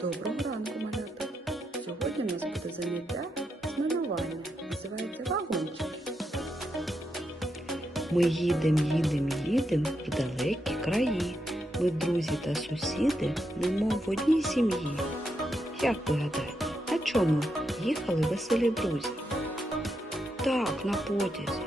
Доброго ранку, малята! Сьогодні у нас буде заняття з малювання. Називається вагончик. Ми їдем, їдем, їдем в далекі краї. Ми друзі та сусіди, немов в одній сім'ї. Як ви гадаєте, на чому їхали веселі друзі? Так, на потязі.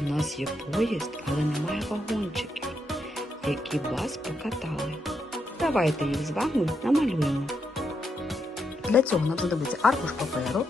У нас є поїзд, але немає вагончиків, які вас покатали. Давайте їх з вами намалюємо. Для цього нам знадобиться аркуш паперу,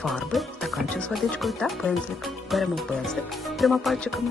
фарби, стаканчик з водичкою та пензлик. Беремо пензлик трьома пальчиками,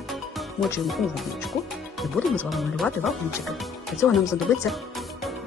мочуємо у водичку і будемо з вами малювати вагончики. Для цього нам знадобиться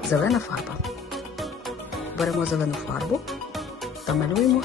зелена фарба. Беремо зелену фарбу та малюємо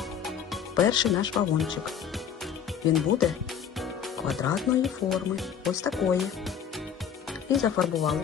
перший наш вагончик. Він буде квадратної форми, ось такої. І зафарбували.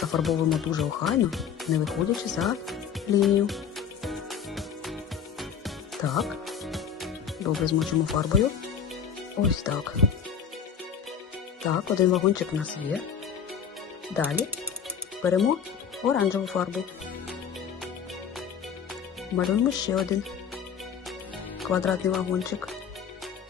Зафарбовуємо дуже охайно, не виходячи за лінію. Так. Добре змочимо фарбою. Ось так. Так, один вагончик у нас є. Далі беремо оранжеву фарбу. Малюємо ще один квадратний вагончик.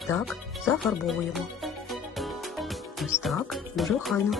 Так, зафарбовуємо. Ось так, дуже охайно.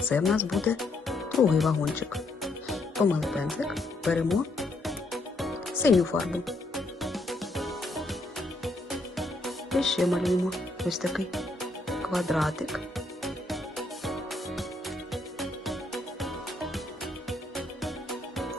Це в нас буде другий вагончик. Помили пензлик, беремо синю фарбу. І ще малюємо ось такий квадратик.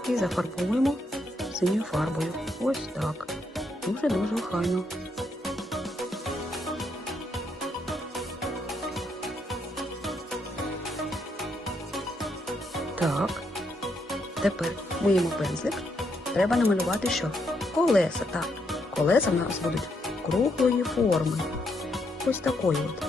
І зафарбуємо синьою фарбою. Ось так. Дуже-дуже охайно. Так. Тепер миємо пензлик. Треба намалювати що? Колеса. Так. Колеса в нас будуть круглої форми. Ось такої от.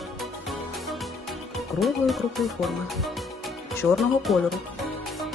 Круглої круглої форми. Чорного кольору.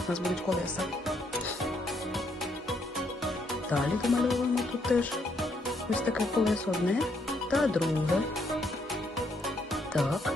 У нас будуть колеса. Далі домальовуємо тут теж ось таке колесо одне та друге. Так.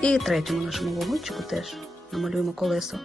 І третьому нашому вагончику теж намалюємо колесо.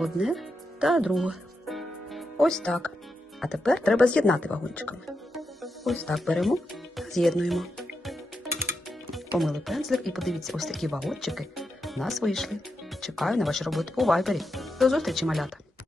Одне та друге. Ось так. А тепер треба з'єднати вагончиками. Ось так беремо з'єднуємо. Помили пензлик і подивіться, ось такі вагончики у нас вийшли. Чекаю на ваші роботи у вайбері. До зустрічі, малята!